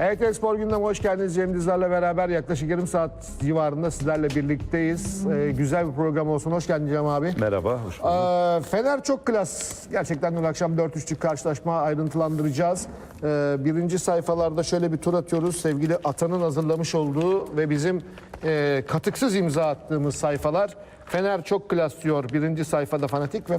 Evet Spor gündeme hoş geldiniz. Cem Dizler'le beraber yaklaşık yarım saat civarında sizlerle birlikteyiz. Ee, güzel bir program olsun. Hoş geldin Cem abi. Merhaba, hoş bulduk. Ee, Fener çok klas. Gerçekten dün akşam 4-3'lük karşılaşma ayrıntılandıracağız. Ee, birinci sayfalarda şöyle bir tur atıyoruz. Sevgili Atan'ın hazırlamış olduğu ve bizim e, katıksız imza attığımız sayfalar. Fener çok klas diyor birinci sayfada fanatik ve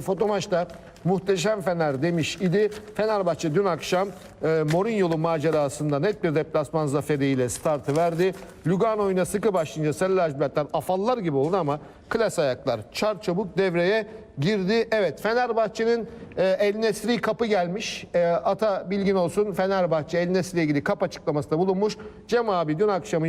fotomaçta muhteşem Fener demiş idi. Fenerbahçe dün akşam e, Mourinho'lu macerasında net bir deplasman zaferiyle startı verdi. Lugano'yla sıkı başlayınca lacivertler afallar gibi oldu ama klas ayaklar çar çabuk devreye girdi. Evet Fenerbahçe'nin e, El Nesri kapı gelmiş. E, Ata bilgin olsun Fenerbahçe El Nesri ile ilgili kap açıklamasında bulunmuş. Cem abi dün akşamı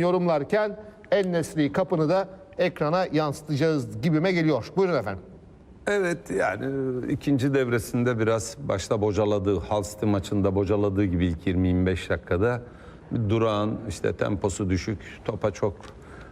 yorumlarken El Nesri kapını da ekrana yansıtacağız gibime geliyor. Buyurun efendim. Evet yani ikinci devresinde biraz başta bocaladığı, City maçında bocaladığı gibi ilk 20-25 dakikada durağan, işte temposu düşük, topa çok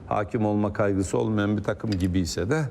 hakim olma kaygısı olmayan bir takım gibiyse de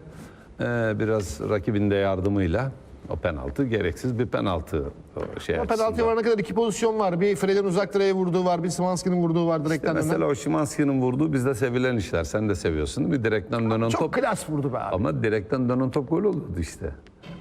e, biraz rakibin de yardımıyla o penaltı gereksiz bir penaltı şey O açısından. penaltıya varana kadar iki pozisyon var. Bir Fred'in uzak direğe vurduğu var. Bir Szymanski'nin vurduğu var direkten dönen. Mesela o Şimanski'nin vurduğu bizde sevilen işler. Sen de seviyorsun. Bir direkten dönen Çok top. klas vurdu be abi. Ama direkten dönen top gol olurdu işte.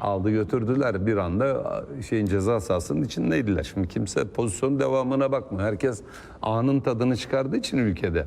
Aldı götürdüler bir anda şeyin ceza sahasının içindeydiler. Şimdi kimse pozisyon devamına bakmıyor. Herkes anın tadını çıkardığı için ülkede.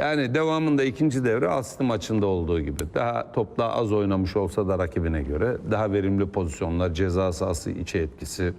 Yani devamında ikinci devre Aslı maçında olduğu gibi. Daha topla az oynamış olsa da rakibine göre daha verimli pozisyonlar, ceza sahası içe etkisi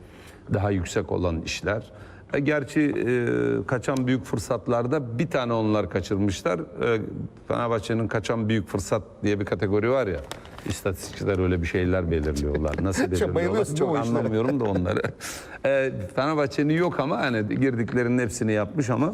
daha yüksek olan işler. E, Gerçi e, kaçan büyük fırsatlarda bir tane onlar kaçırmışlar. E, Fenerbahçe'nin kaçan büyük fırsat diye bir kategori var ya. İstatistikçiler öyle bir şeyler belirliyorlar. Nasıl belirliyorlar çok işlere. anlamıyorum da onları. e, Fenerbahçe'nin yok ama hani girdiklerinin hepsini yapmış ama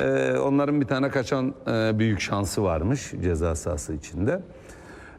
e, onların bir tane kaçan e, büyük şansı varmış ceza sahası içinde.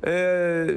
E,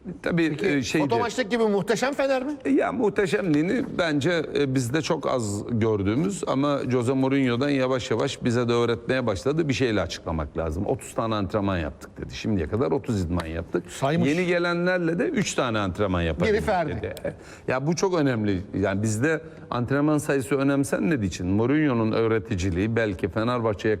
tabii e, şeydi. Fotomaçtaki gibi muhteşem Fener mi? Ya muhteşemliğini bence e, bizde çok az gördüğümüz ama Jose Mourinho'dan yavaş yavaş bize de öğretmeye başladı. Bir şeyle açıklamak lazım. 30 tane antrenman yaptık dedi. Şimdiye kadar 30 idman yaptık. Saymış. Yeni gelenlerle de 3 tane antrenman yapabildik Biri Ferdi. dedi. Ya bu çok önemli. Yani bizde antrenman sayısı önemsenmediği için Mourinho'nun öğreticiliği belki Fenerbahçe'ye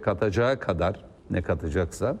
katacağı kadar ne katacaksa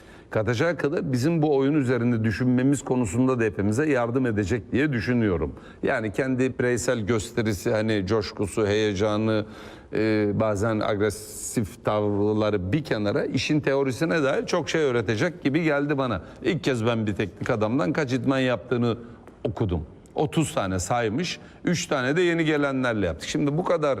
katacağı kadar bizim bu oyun üzerinde düşünmemiz konusunda da hepimize yardım edecek diye düşünüyorum. Yani kendi bireysel gösterisi hani coşkusu, heyecanı, e, bazen agresif tavırları bir kenara işin teorisine dair çok şey öğretecek gibi geldi bana. İlk kez ben bir teknik adamdan kaç idman yaptığını okudum. 30 tane saymış, 3 tane de yeni gelenlerle yaptık. Şimdi bu kadar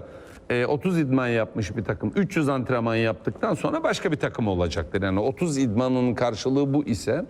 e, 30 idman yapmış bir takım 300 antrenman yaptıktan sonra başka bir takım olacaktır. Yani 30 idmanın karşılığı bu ise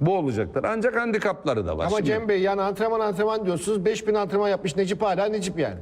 bu olacaktır. Ancak handikapları da var. Ama Şimdi- Cem Bey yani antrenman antrenman diyorsunuz. 5000 antrenman yapmış Necip hala Necip yani.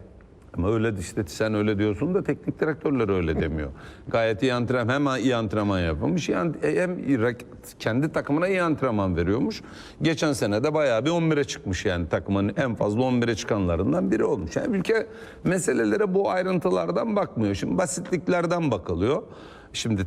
Ama öyle işte sen öyle diyorsun da teknik direktörler öyle demiyor. Gayet iyi antrenman hem iyi antrenman yapılmış hem, hem kendi takımına iyi antrenman veriyormuş. Geçen sene de bayağı bir 11'e çıkmış yani takımın en fazla 11'e çıkanlarından biri olmuş. Yani ülke meselelere bu ayrıntılardan bakmıyor. Şimdi basitliklerden bakılıyor. Şimdi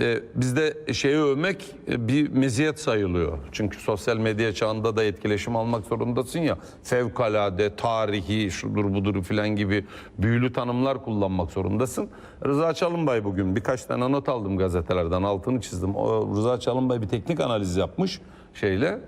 e, bizde şeyi övmek e, bir meziyet sayılıyor. Çünkü sosyal medya çağında da etkileşim almak zorundasın ya. Fevkalade, tarihi, şudur budur filan gibi büyülü tanımlar kullanmak zorundasın. Rıza Çalınbay bugün birkaç tane not aldım gazetelerden altını çizdim. O Rıza Çalınbay bir teknik analiz yapmış şeyle.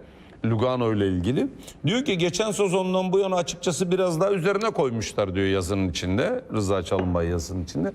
Lugano ile ilgili. Diyor ki geçen sezondan bu yana açıkçası biraz daha üzerine koymuşlar diyor yazının içinde. Rıza Çalınbay yazının içinde.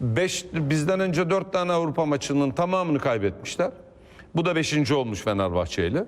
Beş, bizden önce dört tane Avrupa maçının tamamını kaybetmişler. Bu da beşinci olmuş Fenerbahçe ile.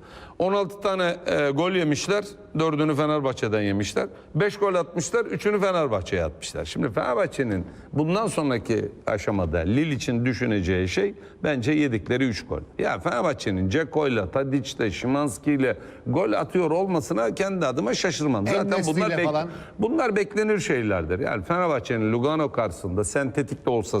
16 tane e, gol yemişler. Dördünü Fenerbahçe'den yemişler. 5 gol atmışlar. Üçünü Fenerbahçe'ye atmışlar. Şimdi Fenerbahçe'nin bundan sonraki aşamada Lille için düşüneceği şey bence yedikleri 3 gol. Ya Fenerbahçe'nin Ceko'yla, Tadic'le, Şimanski'yle gol atıyor olmasına kendi adıma şaşırmam. Zaten En-Nesyri'yle bunlar, bek- falan. bunlar beklenir şeylerdir. Yani Fenerbahçe'nin Lugano karşısında sentetik de olsa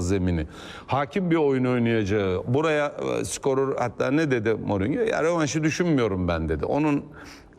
zemini, hakim bir oyun oynayacağı, buraya e, skorur hatta ne dedi Mourinho? Ya rövanşı düşünmüyorum ben dedi. Onun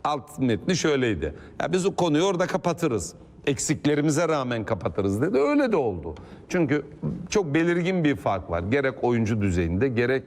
alt metni şöyleydi. Ya biz o konuyu orada kapatırız. Eksiklerimize rağmen kapatırız dedi. Öyle de oldu. Çünkü çok belirgin bir fark var. Gerek oyuncu düzeyinde gerek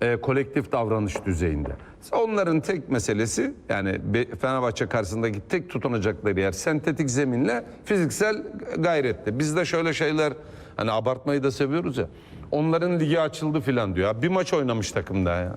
e, kolektif davranış düzeyinde. Onların tek meselesi yani Fenerbahçe karşısındaki tek tutunacakları yer sentetik zeminle fiziksel gayretti. Bizde şöyle şeyler Hani abartmayı da seviyoruz ya. Onların ligi açıldı filan diyor. Bir maç oynamış takım daha ya.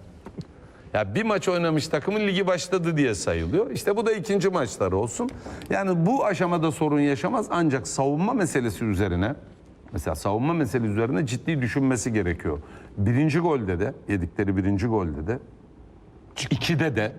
Ya bir maç oynamış takımın ligi başladı diye sayılıyor. İşte bu da ikinci maçları olsun. Yani bu aşamada sorun yaşamaz ancak savunma meselesi üzerine mesela savunma meselesi üzerine ciddi düşünmesi gerekiyor. Birinci golde de yedikleri birinci golde de ikide de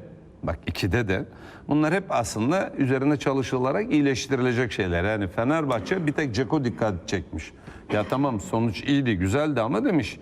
bak ikide de bunlar hep aslında üzerine çalışılarak iyileştirilecek şeyler. Yani Fenerbahçe bir tek Ceko dikkat çekmiş. Ya tamam sonuç iyiydi güzeldi ama demiş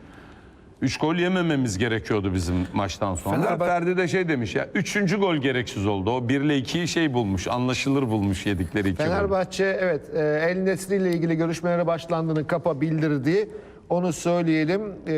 Üç gol yemememiz gerekiyordu bizim maçtan sonra. Fenerbahçe- Ferdi de şey demiş ya. Üçüncü gol gereksiz oldu. O 1 ile 2'yi şey bulmuş. Anlaşılır bulmuş yedikleri iki gol. Fenerbahçe evet e, El Nesri ile ilgili görüşmelere başlandığını kapa bildirdi. Onu söyleyelim. E,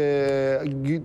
gü-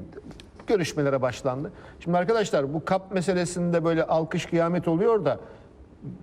görüşmelere başlandı. Şimdi arkadaşlar bu kap meselesinde böyle alkış kıyamet oluyor da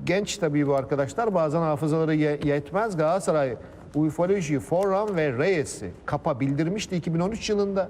genç tabii bu arkadaşlar bazen hafızaları ye- yetmez. Galatasaray Ufoloji, Forran ve Reyes'i kapa bildirmişti 2013 yılında.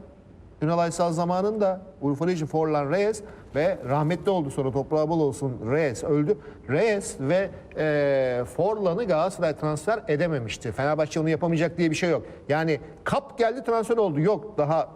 Ünal Aysal zamanında Ufoloji, Forlan, Reyes ve rahmetli oldu sonra toprağı bol olsun Reyes öldü. Reyes ve e, Forlan'ı Galatasaray transfer edememişti. Fenerbahçe onu yapamayacak diye bir şey yok. Yani kap geldi transfer oldu. Yok daha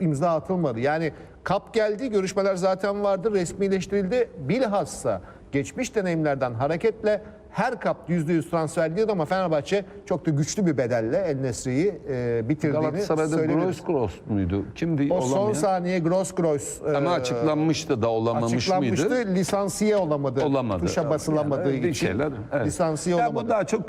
imza atılmadı. Yani kap geldi görüşmeler zaten vardı resmileştirildi. Bilhassa geçmiş deneyimlerden hareketle her kap %100 transfer diyordu ama Fenerbahçe çok da güçlü bir bedelle El Nesri'yi e, bitirdiğini Galatasaray'da söyleyebiliriz. Gross muydu? Kimdi O son olamayan? saniye Gross Gross e, Ama açıklanmıştı da olamamış açıklanmıştı. mıydı? Lisansiye olamadı. Olamadı. Tuşa basılamadığı Yani için. şeyler, evet. Lisansiye Ya olamadı. bu daha çok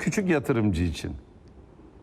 küçük yatırımcı için.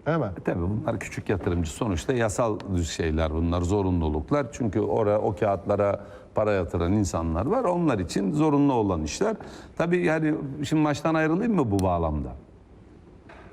Değil mi? Tabii bunlar küçük yatırımcı. Sonuçta yasal şeyler bunlar, zorunluluklar. Çünkü oraya o kağıtlara para yatıran insanlar var. Onlar için zorunlu olan işler. Tabii yani şimdi maçtan ayrılayım mı bu bağlamda?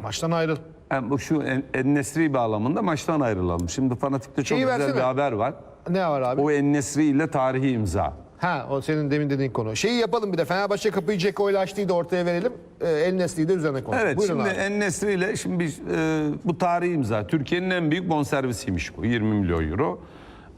Maçtan ayrıl. Yani bu şu en, bağlamında maçtan ayrılalım. Şimdi Fanatik'te çok Şeyi güzel versene. bir haber var. Ne var abi? O En-Nesri ile tarihi imza. Ha o senin demin dediğin konu. Şeyi yapalım bir de Fenerbahçe kapıyı Ceko ile açtıydı ortaya verelim. E, El Nesli'yi de üzerine konuşalım. Evet Buyurun şimdi abi. En-Nesri ile şimdi biz, e, bu tarihi imza. Türkiye'nin en büyük bonservisiymiş bu 20 milyon euro.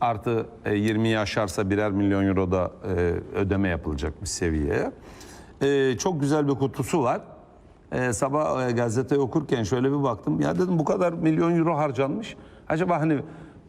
Artı e, 20'yi aşarsa birer milyon euro da e, ödeme yapılacak bir seviyeye. E, çok güzel bir kutusu var. E, sabah e, gazeteyi okurken şöyle bir baktım. Ya dedim bu kadar milyon euro harcanmış. Acaba hani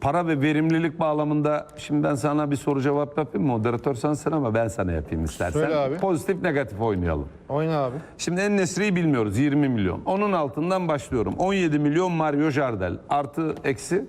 para ve verimlilik bağlamında şimdi ben sana bir soru cevap yapayım mı? Moderatör sensin ama ben sana yapayım istersen. Söyle abi. Pozitif negatif oynayalım. Oyna abi. Şimdi en Nesri'yi bilmiyoruz 20 milyon. Onun altından başlıyorum. 17 milyon Mario Jardel. Artı eksi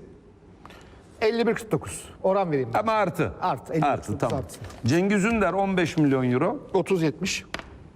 51-49. Oran vereyim ben. ama artı. Artı, 50 Artı tamam. artı. Cengiz Ünder 15 milyon euro. 30-70.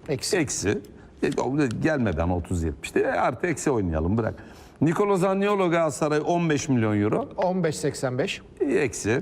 Eksi. Eksi. Da Gelmeden 30-70'ti. E, artı eksi oynayalım bırak. Nicolo Zaniolo Galatasaray 15 milyon euro. 15-85. E, Eksi.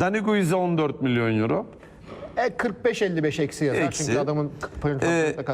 Dani Guiza 14 milyon euro. E 45-55 eksi yazar. Eksi. Çünkü adamın payını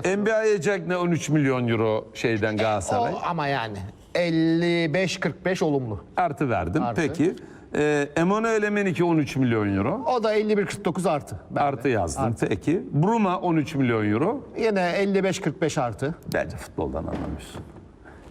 E, NBA'ye Cagney 13 milyon euro şeyden Galatasaray. O, ama yani 55-45 olumlu. Artı verdim. Artı. Peki. E, Emanuel Emenike 13 milyon euro. O da 51-49 artı. Ben de. Artı yazdım. Peki. Bruma 13 milyon euro. Yine 55-45 artı. Bence futboldan anlamıyorsun.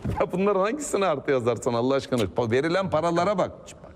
Ya bunların hangisini artı yazarsan Allah aşkına? Verilen paralara bak.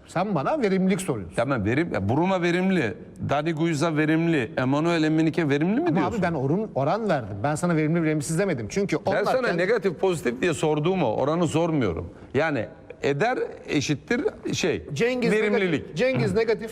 Sen bana verimlilik soruyorsun. Tamam verim, ya Bruma verimli, Dani Guiza verimli, Emanuel Emenike verimli mi Ama diyorsun? abi ben oran, oran verdim. Ben sana verimli verimsiz demedim. Çünkü ben onlar sana kendi- negatif pozitif diye sorduğum o. Oranı sormuyorum. Yani eder eşittir şey Cengiz verimlilik. negatif. Cengiz negatif.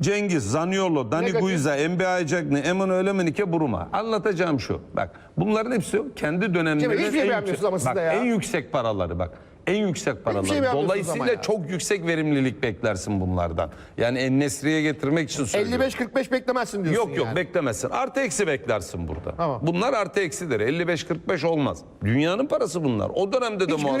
Cengiz, Zaniolo, Dani Negatif. Guiza, NBA Cagney, Emanuel Emenike, Bruma. Anlatacağım şu. Bak bunların hepsi kendi hiçbir şey en, beğenmiyorsunuz ama siz bak, ya. en yüksek paraları bak. En yüksek paraları. şey Dolayısıyla ama çok yüksek verimlilik beklersin bunlardan. Yani En-Nesri'ye getirmek için söylüyorum. 55-45 beklemezsin diyorsun Yok yok yani. beklemezsin. Artı eksi beklersin burada. Tamam. Bunlar artı eksidir. 55-45 olmaz. Dünyanın parası bunlar. O dönemde de Hiç muazzam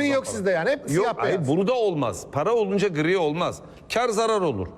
ürün yok para. sizde yani. Hep Yok siyah hayır, beyaz. burada olmaz. Para olunca gri olmaz. Kar zarar olur.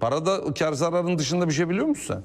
Parada kar zararın dışında bir şey biliyor musun sen?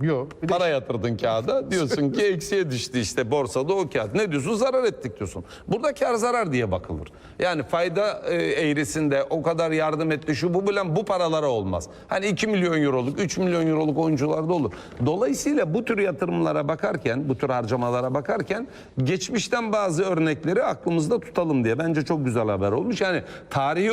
Yok. Bir de Para yatırdın kağıda diyorsun ki eksiye düştü işte borsada o kağıt. Ne diyorsun? Zarar ettik diyorsun. Burada kar zarar diye bakılır. Yani fayda e, eğrisinde o kadar yardım etti şu bu bilen bu paralara olmaz. Hani 2 milyon euroluk 3 milyon euroluk oyuncularda olur. Dolayısıyla bu tür yatırımlara bakarken bu tür harcamalara bakarken geçmişten bazı örnekleri aklımızda tutalım diye. Bence çok güzel haber olmuş. Yani tarihi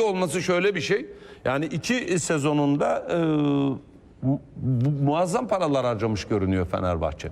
olması şöyle bir şey. Yani iki sezonunda e, mu- mu- muazzam paralar harcamış görünüyor Fenerbahçe.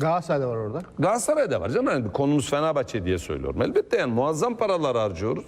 Galatasaray'da var orada. Galatasaray'da var canım. Yani konumuz Fenerbahçe diye söylüyorum. Elbette yani muazzam paralar harcıyoruz.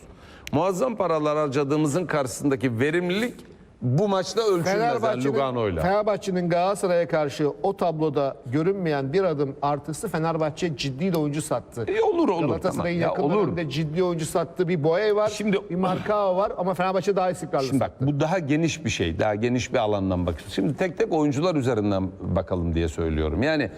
Muazzam paralar harcadığımızın karşısındaki verimlilik bu maçta ölçülmez yani Fenerbahçe'nin, Lugano'yla. Fenerbahçe'nin Galatasaray'a karşı o tabloda görünmeyen bir adım artısı Fenerbahçe ciddi de oyuncu sattı. E, olur olur. Galatasaray'ın tamam. Ya olur. ciddi oyuncu sattığı bir Boye var, Şimdi- bir Markao var ama Fenerbahçe daha istikrarlı Şimdi bak sattı. bu daha geniş bir şey. Daha geniş bir alandan bakıyoruz. Şimdi tek tek oyuncular üzerinden bakalım diye söylüyorum. Yani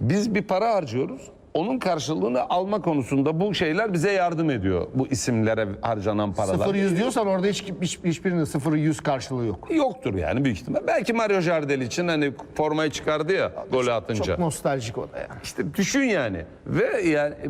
biz bir para harcıyoruz. Onun karşılığını alma konusunda bu şeyler bize yardım ediyor. Bu isimlere harcanan paralar. Sıfır yüz diyorsan orada hiç, hiç, hiçbirinin sıfır yüz karşılığı yok. Yoktur yani büyük ihtimal. Belki Mario Jardel için hani formayı çıkardı ya golü atınca. Çok nostaljik o da ya. İşte düşün yani. Ve yani e,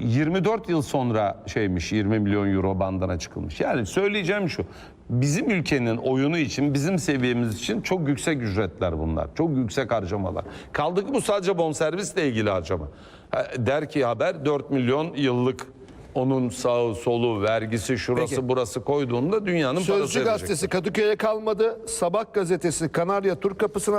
24 yıl sonra şeymiş 20 milyon euro bandına çıkılmış. Yani söyleyeceğim şu. Bizim ülkenin oyunu için, bizim seviyemiz için çok yüksek ücretler bunlar. Çok yüksek harcamalar. Kaldı ki bu sadece bonservisle ilgili harcama. Ha, Der ki haber 4 milyon yıllık onun sağı solu vergisi şurası Peki. burası koyduğunda dünyanın parası Sözcü edecek. gazetesi Kadıköy'e kalmadı. Sabah gazetesi Kanarya tur kapısını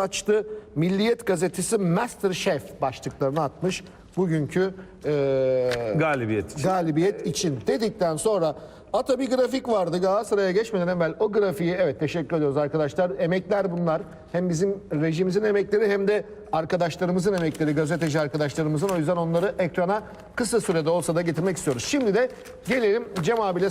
açtı. Milliyet gazetesi Master Chef başlıklarını atmış. Bugünkü eee, Galibiyet için. galibiyet için dedikten sonra ata bir grafik vardı Galatasaray'a geçmeden evvel o grafiği evet teşekkür ediyoruz arkadaşlar emekler bunlar hem bizim rejimizin emekleri hem de arkadaşlarımızın emekleri gazeteci arkadaşlarımızın o yüzden onları ekrana kısa sürede olsa da getirmek istiyoruz. Şimdi de gelelim Cem abiyle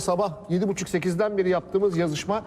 sabah 7.30-8'den beri yaptığımız yazışma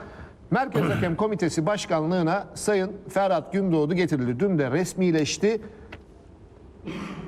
Merkez Hakem Komitesi Başkanlığına Sayın Ferhat Gündoğdu getirildi. Dün de resmileşti.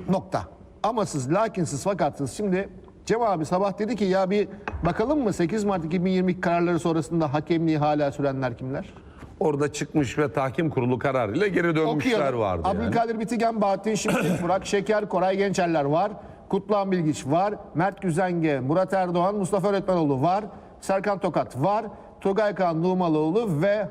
Nokta. Amasız, lakinsiz, fakatsız. Şimdi Cem abi sabah dedi ki ya bir bakalım mı 8 Mart 2022 kararları sonrasında hakemliği hala sürenler kimler? Orada çıkmış ve tahkim kurulu kararıyla geri dönmüşler Okuyalım. vardı yani. Abdülkadir Bitigen, Bahattin Şimşek, Burak Şeker, Koray Gençerler var. Kutluhan Bilgiç var. Mert Güzenge, Murat Erdoğan, Mustafa Öğretmenoğlu var. Serkan Tokat var. Tugay Kaan Numalıoğlu ve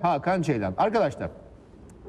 Hakan Ceylan. Arkadaşlar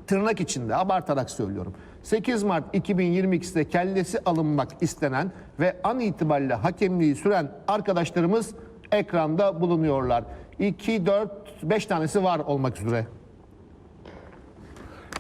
tırnak içinde abartarak söylüyorum. 8 Mart 2022'de kellesi alınmak istenen ve an itibariyle hakemliği süren arkadaşlarımız ekranda bulunuyorlar. 2, 4, 5 tanesi var olmak üzere.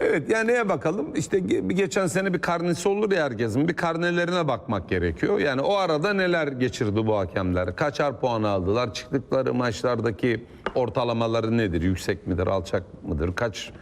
Evet yani neye bakalım? İşte geçen sene bir karnesi olur ya herkesin. Bir karnelerine bakmak gerekiyor. Yani o arada neler geçirdi bu hakemler? Kaçar puan aldılar? Çıktıkları maçlardaki ortalamaları nedir? Yüksek midir, alçak mıdır? Kaç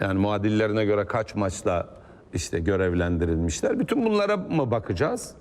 yani muadillerine göre kaç maçla işte görevlendirilmişler? Bütün bunlara mı bakacağız?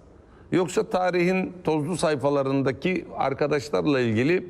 Yoksa tarihin tozlu sayfalarındaki arkadaşlarla ilgili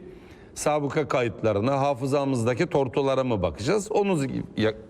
sabıka kayıtlarına, hafızamızdaki tortulara mı bakacağız? Onu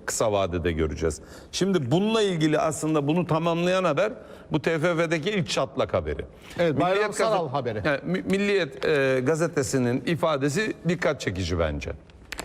kısa vadede göreceğiz. Şimdi bununla ilgili aslında bunu tamamlayan haber bu TFF'deki ilk çatlak haberi. Evet, Bayram Saral haberi. Mi- Milliyet e, gazetesinin ifadesi dikkat çekici bence.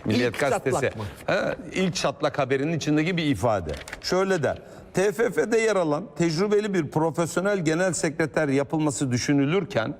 Milliyet İlk gazetesi. çatlak mı? He, ilk çatlak haberinin içindeki bir ifade. Şöyle der. TFF'de yer alan tecrübeli bir profesyonel genel sekreter yapılması düşünülürken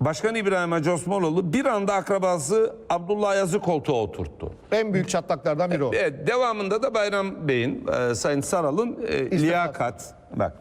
Başkan İbrahim Hacı Osmanoğlu bir anda akrabası Abdullah Yazı koltuğa oturttu. En büyük çatlaklardan biri o. Evet, devamında da Bayram Bey'in, e, Sayın Saral'ın e, liyakat, bak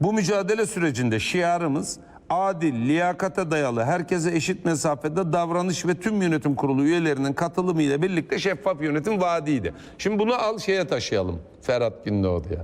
bu mücadele sürecinde şiarımız adil, liyakate dayalı, herkese eşit mesafede davranış ve tüm yönetim kurulu üyelerinin katılımıyla birlikte şeffaf yönetim vaadiydi. Şimdi bunu al şeye taşıyalım Ferhat Gündoğdu'ya.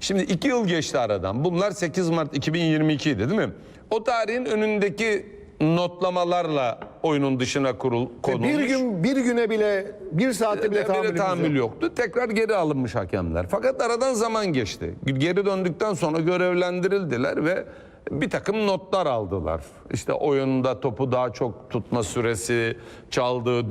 Şimdi iki yıl geçti aradan. Bunlar 8 Mart 2022 idi değil mi? O tarihin önündeki notlamalarla oyunun dışına kurul, konulmuş. Bir gün bir güne bile bir saate bile Bile tahammülümüz tahammül yok. yoktu. Tekrar geri alınmış hakemler. Fakat aradan zaman geçti. Geri döndükten sonra görevlendirildiler ve bir takım notlar aldılar. İşte oyunda topu daha çok tutma süresi, çaldığı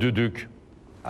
düdük.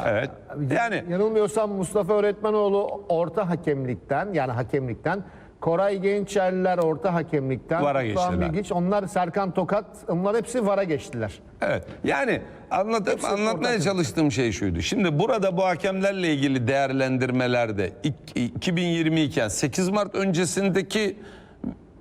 Evet. Yani Yanılmıyorsam Mustafa Öğretmenoğlu orta hakemlikten yani hakemlikten Koray Gençerler orta hakemlikten Vara Kutluhan geçtiler. Bilgiç, onlar Serkan Tokat onlar hepsi VAR'a geçtiler. Evet. Yani anlat, Hepsi anlatmaya çalıştığım şey şuydu. Şimdi burada bu hakemlerle ilgili değerlendirmelerde ik- 2022 yani 8 Mart öncesindeki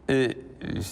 e,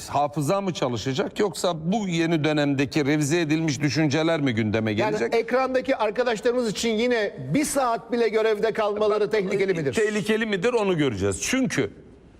hafıza mı çalışacak yoksa bu yeni dönemdeki revize edilmiş düşünceler mi gündeme Yani gelecek? ekrandaki arkadaşlarımız için yine bir saat bile görevde kalmaları tehlikeli midir? Tehlikeli midir onu göreceğiz. Çünkü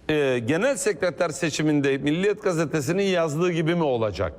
e, genel sekreter seçiminde Milliyet Gazetesi'nin yazdığı gibi mi olacak?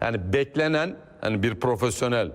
Yani beklenen hani bir profesyonel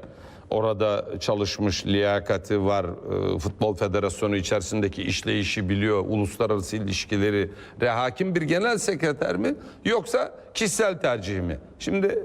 Orada çalışmış liyakati var. Ee, Futbol Federasyonu içerisindeki işleyişi biliyor. Uluslararası ilişkileri hakim bir genel sekreter mi yoksa kişisel tercih mi? Şimdi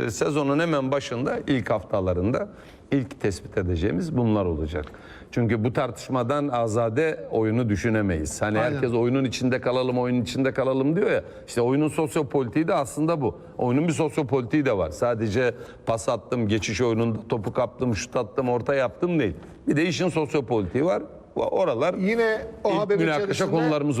e, sezonun hemen başında ilk haftalarında ilk tespit edeceğimiz bunlar olacak. Çünkü bu tartışmadan azade oyunu düşünemeyiz. Hani Aynen. herkes oyunun içinde kalalım, oyunun içinde kalalım diyor ya. İşte oyunun sosyopolitiği de aslında bu. Oyunun bir sosyopolitiği de var. Sadece pas attım, geçiş oyununda topu kaptım, şut attım, orta yaptım değil. Bir de işin sosyopolitiği var. Oralar Yine o münakaşa içerisinde konularımız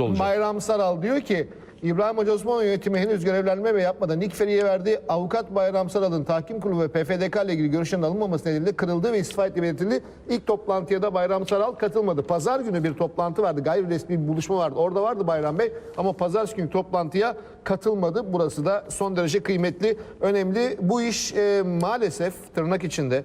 olacak. Bayram Saral diyor ki İbrahim Hoca Osmanlı yönetimi henüz görevlenme ve yapmadan Nick Ferry'e verdiği avukat Bayram Saral'ın tahkim kurulu ve PFDK ile ilgili görüşlerin alınmaması nedeniyle kırıldığı ve istifa ettiği belirtildi. İlk toplantıya da Bayram Saral katılmadı. Pazar günü bir toplantı vardı. Gayri resmi bir buluşma vardı. Orada vardı Bayram Bey ama pazar günü toplantıya katılmadı. Burası da son derece kıymetli, önemli. Bu iş e, maalesef tırnak içinde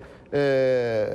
e,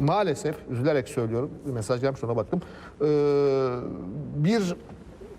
maalesef üzülerek söylüyorum mesaj gelmiş ona baktım Ee, bir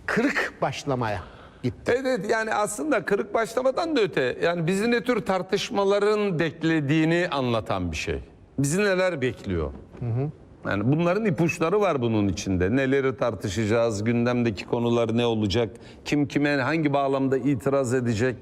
kırık başlamaya gitti. Evet yani aslında kırık başlamadan da öte yani bizi ne tür tartışmaların beklediğini anlatan bir şey. Bizi neler bekliyor? Yani bunların ipuçları var bunun içinde. Neleri tartışacağız, gündemdeki konular ne olacak, kim kime hangi bağlamda itiraz edecek,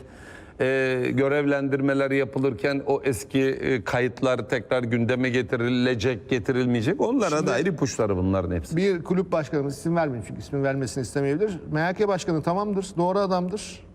Ee, görevlendirmeler yapılırken o eski e, kayıtlar tekrar gündeme getirilecek, getirilmeyecek. Onlara dair ipuçları bunların hepsi. Bir kulüp başkanımız isim vermeyeyim çünkü ismin vermesini istemeyebilir. MHK başkanı tamamdır, doğru adamdır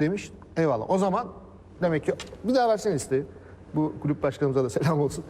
demiş. Eyvallah. O zaman demek ki bir daha versene listeyi. Bu kulüp başkanımıza da selam olsun.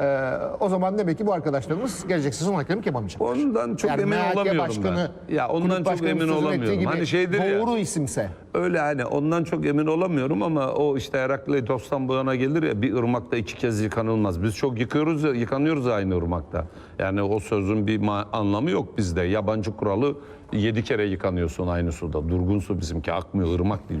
Ee, o zaman demek ki bu arkadaşlarımız gelecek sezon hakemlik yapamayacak. Ondan çok Yani emin MHK olamıyorum başkanı, ben. Ya ondan çok emin olamıyorum. gibi Hani şeydir ya. Doğru isimse. Öyle hani ondan çok emin olamıyorum ama o işte Herakleitos'tan bu yana gelir ya bir ırmakta iki kez yıkanılmaz. Biz çok yıkıyoruz ya, yıkanıyoruz aynı ırmakta. Yani o sözün bir anlamı yok bizde. Yabancı kuralı yedi kere yıkanıyorsun aynı suda. Durgun su bizimki akmıyor ırmak değil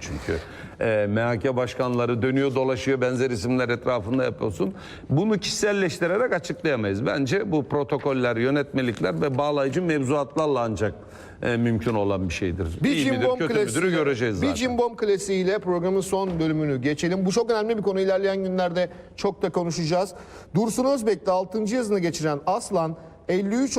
çünkü. Ee, MHK başkanları dönüyor dolaşıyor benzer isimler etrafında yapıyorsun. Bunu kişiselleştirerek açıklayamayız. Bence bu protokoller, yönetmelikler ve bağlayıcı mevzuatlarla ancak e, mümkün olan bir şeydir. Bir İyi midir, kötü klasiği. müdürü göreceğiz zaten. Bir cimbom klasiğiyle programın son bölümünü geçelim. Bu çok önemli bir konu. İlerleyen günlerde çok da konuşacağız. Dursun Özbek'te 6. yazını geçiren Aslan 53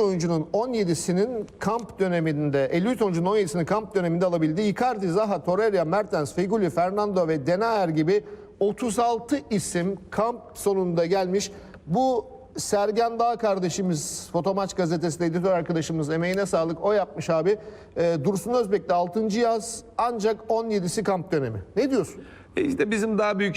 oyuncunun 17'sinin kamp döneminde 53 oyuncunun 17'sinin kamp döneminde alabildiği Icardi, Zaha, Torreira, Mertens, Feguli, Fernando ve Denayer gibi 36 isim kamp sonunda gelmiş. Bu Sergen Dağ kardeşimiz, Fotomaç gazetesinde editör arkadaşımız emeğine sağlık o yapmış abi. Ee, Dursun Özbek'te 6. yaz ancak 17'si kamp dönemi. Ne diyorsun? E işte bizim daha büyük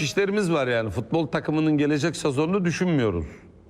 işlerimiz var yani. Futbol takımının gelecek sezonunu düşünmüyoruz.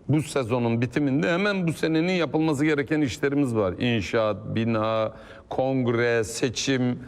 Bu sezonun bitiminde hemen bu senenin yapılması gereken işlerimiz var. İnşaat, bina, kongre, seçim,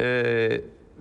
e,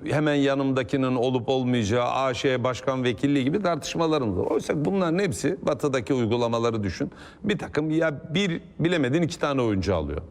hemen yanımdakinin olup olmayacağı AŞ başkan vekilliği gibi tartışmalarımız var. Oysa bunların hepsi batıdaki uygulamaları düşün. Bir takım ya bir bilemedin iki tane oyuncu alıyor.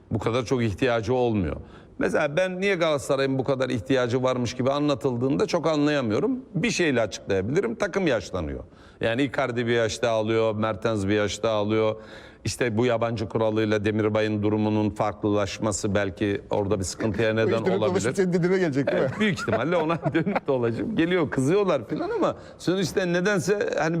Bu kadar çok ihtiyacı olmuyor. Mesela ben niye Galatasaray'ın bu kadar ihtiyacı varmış gibi anlatıldığında çok anlayamıyorum. Bir şeyle açıklayabilirim. Takım yaşlanıyor. Yani Icardi bir yaşta alıyor, Mertens bir yaşta alıyor. İşte bu yabancı kuralıyla Demirbay'ın durumunun farklılaşması belki orada bir sıkıntıya neden olabilir. senin dediğine gelecek değil mi? Evet, büyük ihtimalle ona dönüp dolaşıp geliyor kızıyorlar falan ama sonuçta nedense hani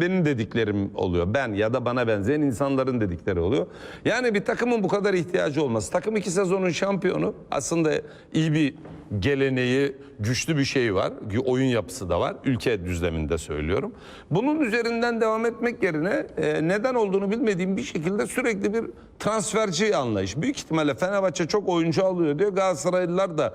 benim dediklerim oluyor. Ben ya da bana benzeyen insanların dedikleri oluyor. Yani bir takımın bu kadar ihtiyacı olması. Takım iki sezonun şampiyonu aslında iyi bir geleneği, güçlü bir şey var. Oyun yapısı da var. Ülke düzleminde söylüyorum. Bunun üzerinden devam etmek yerine e, neden olduğunu bilmediğim bir şekilde sürekli bir transferci anlayış. Büyük ihtimalle Fenerbahçe çok oyuncu alıyor diyor. Galatasaraylılar da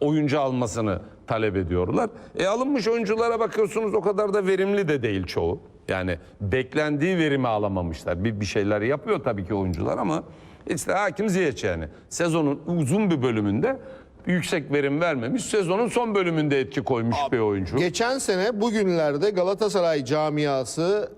oyuncu almasını talep ediyorlar. E alınmış oyunculara bakıyorsunuz o kadar da verimli de değil çoğu. Yani beklendiği verimi alamamışlar. Bir, bir şeyler yapıyor tabii ki oyuncular ama işte hakim Ziyech yani. Sezonun uzun bir bölümünde yüksek verim vermemiş. Sezonun son bölümünde etki koymuş bir oyuncu. Geçen sene bugünlerde Galatasaray camiası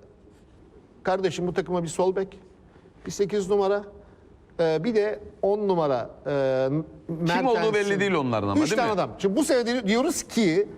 kardeşim bu takıma bir sol bek, bir 8 numara, e, bir de 10 numara e, Kim olduğu belli değil onların ama Üç değil tane mi? adam. Şimdi bu sene di- diyoruz ki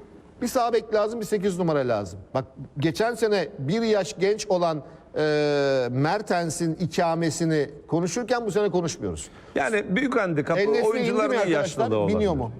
bir sağ bek lazım, bir 8 numara lazım. Bak geçen sene bir yaş genç olan e, Mertens'in ikamesini konuşurken bu sene konuşmuyoruz. Yani büyük handikapı indi mi oyuncuların arkadaşlar? yaşlılığı olabilir. Biniyor mu?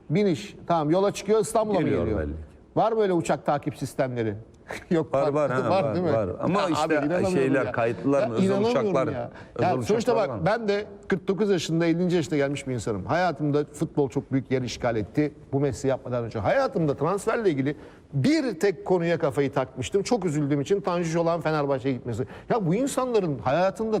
Biniş. Tamam yola çıkıyor İstanbul'a mı Geliyor geliyor? belli. Var mı öyle uçak takip sistemleri? Yok Var, var, ha, var, değil mi? var. Ama işte inanamıyorum şeyler, kayıtlılar, özel inanamıyorum uçaklar, Ya. özel Ya sonuçta bak var. ben de 49 yaşında 50. yaşında gelmiş bir insanım. Hayatımda futbol çok büyük yer işgal etti. Bu mesleği yapmadan önce. Hayatımda transferle ilgili bir tek konuya kafayı takmıştım. Çok üzüldüğüm için Tanju olan Fenerbahçe'ye gitmesi. Ya bu insanların hayatında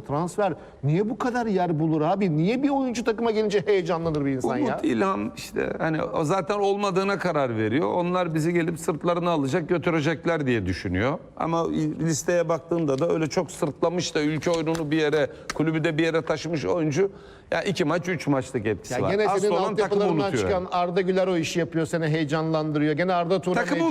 transfer niye bu kadar yer bulur abi? Niye bir oyuncu takıma gelince heyecanlanır bir insan ya? Umut, ilham işte hani o zaten olmadığına karar veriyor. Onlar bizi gelip sırtlarını alacak götürecekler diye düşünüyor. Ama listeye baktığında da öyle çok sırtlamış da ülke oyununu bir yere, kulübü de bir yere taşımış oyuncu. Ya iki maç, üç maçlık etkisi Ya var. gene senin altyapılarından çıkan Arda Güler o işi yapıyor. Seni heyecanlandırıyor. Gene Arda Turan Takımı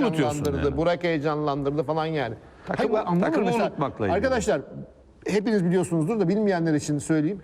heyecanlandırdı. yani. Burak heyecanlandırdı falan yani. Takımı- Hayır, takımı mesela. unutmakla ilgili. Arkadaşlar hepiniz biliyorsunuzdur da bilmeyenler için söyleyeyim.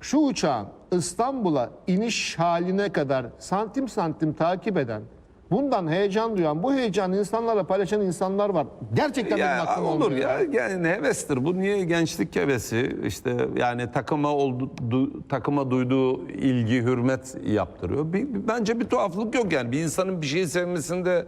Şu uçağın İstanbul'a iniş haline kadar santim santim takip eden Bundan heyecan duyan, bu heyecanı insanlarla paylaşan insanlar var. Gerçekten benim Ya aklım olur olmuyor ya. Yani hevestir. Bu niye gençlik hevesi? İşte yani takıma oldu, du- takıma duyduğu ilgi, hürmet yaptırıyor. Bir, bence bir tuhaflık yok yani. Bir insanın bir şeyi sevmesinde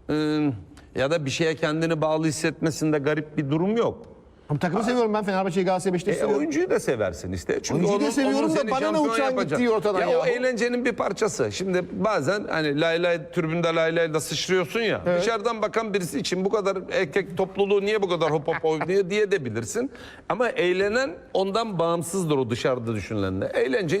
ıı, ya da bir şeye kendini bağlı hissetmesinde garip bir durum yok. Ama takımı seviyorum ben Fenerbahçe'yi Galatasaray Beşiktaş'ı E, seviyorum. oyuncuyu da seversin işte. Çünkü Oyuncuyu da seviyorum da seni bana ne şampiyon uçağın yapacak. gittiği ortadan ya. ya. o eğlencenin bir parçası. Şimdi bazen hani lay lay tribünde lay lay da sıçrıyorsun ya. Dışarıdan bakan birisi için bu kadar erkek topluluğu niye bu kadar hop hop oynuyor diye de bilirsin. Ama eğlenen ondan bağımsızdır o dışarıda düşünülenle. Eğlence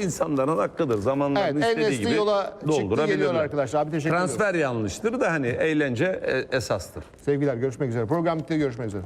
insanların hakkıdır. Zamanların Evet, istediği Enes'li gibi yola çıktı doldurabilirler. arkadaşlar. Abi teşekkür ediyorum. Transfer yanlıştır da hani eğlence e, esastır. Sevgiler görüşmek üzere. Program bitti görüşmek üzere.